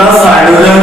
plus hydrogen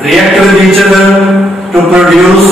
react with each other to produce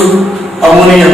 ammonia.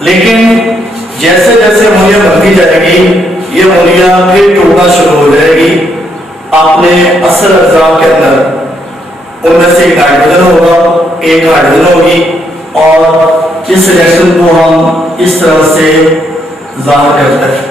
لیکن جیسے جیسے امونیا بنتی جائے گی یہ امونیا پھر ٹوٹنا شروع ہو جائے گی اپنے اصل اجزاء کے اندر ان میں سے ایک ہائیڈروجن ہوگا ایک ہائیڈروجن ہوگی اور اس ریئیکشن کو ہم اس طرح سے ظاہر کرتے ہیں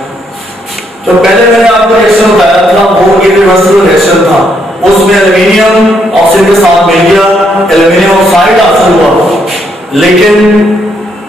تو پہلے میں نے آپ کو ریئیکشن بتایا تھا، وہ ریورسل ریئیکشن تھا۔ اس میں الومینیم آکسیجن کے ساتھ مل گیا الومینیم آکسائڈ حاصل ہوا۔ لیکن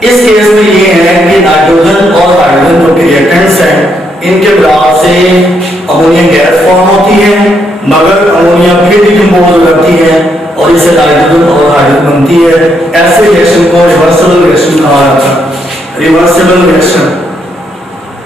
اس کیس میں یہ ہے کہ نائٹروجن اور ہائیڈروجن جو کہ ریئیکٹنٹس ہیں۔ ان کے برابر سے امونیا گیس فارم ہوتی ہے مگر امونیا پھر ڈیکمپوز ہو جاتی ہے اور اسے نائٹروجن اور ہائیڈروجن بنتی ہے۔ ایسے ریئیکشن کو ریورسبل ریئیکشن کہا جاتا ہے۔ ریورسبل ریئیکشن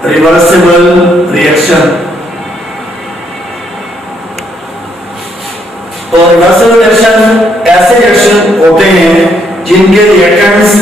ریورسبل ریئیکشن تو ریورسبل ریئیکشن ایسے ریئیکشن ہوتے ہیں جن کے ریئیکٹنٹس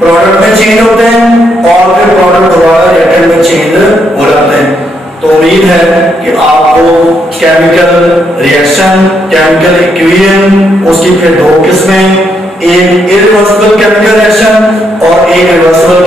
پروڈکٹ میں چینج ہوتے ہیں اور پھر پروڈکٹ دوبارہ ریئیکٹنٹ میں چینج ہو جاتے ہیں تو امید ہے کہ آپ کو کیمیکل ریئیکشن کیمیکل ایکویلین اس کی پھر دو قسمیں ایک ریورسبل کیمیکل ریئیکشن اور ایک ریورسبل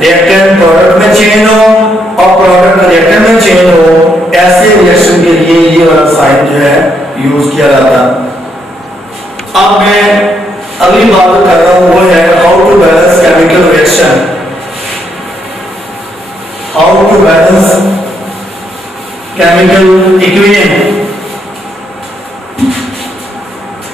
ریئیکٹنٹ پروڈکٹ میں چینج ہو اور پروڈکٹ ریئیکٹنٹ میں چینج ہو ایسے ریئیکشن کے لیے یہ والا سائن جو ہے یوز کیا جاتا اب میں اگلی بات کر رہا ہوں وہ ہے how to balance chemical reaction how to balance chemical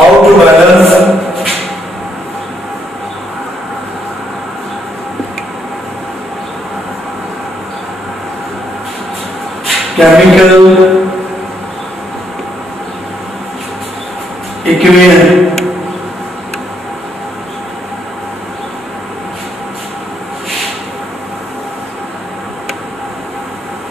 how to balance chemical equation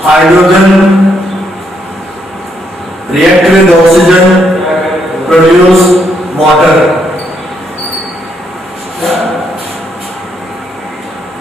hydrogen react with oxygen produce water.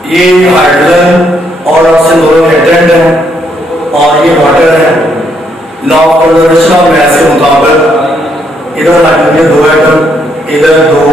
یہ ہائیڈروجن اور آکسیجن دونوں ریٹنٹ ہیں اور یہ واٹر ہے law of conservation of mass کے مطابق ادھر ہائیڈروجن کے دو ایٹم ادھر دو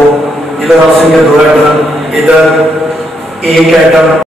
ادھر آکسیجن کے دو ایٹم ادھر ایک ایٹم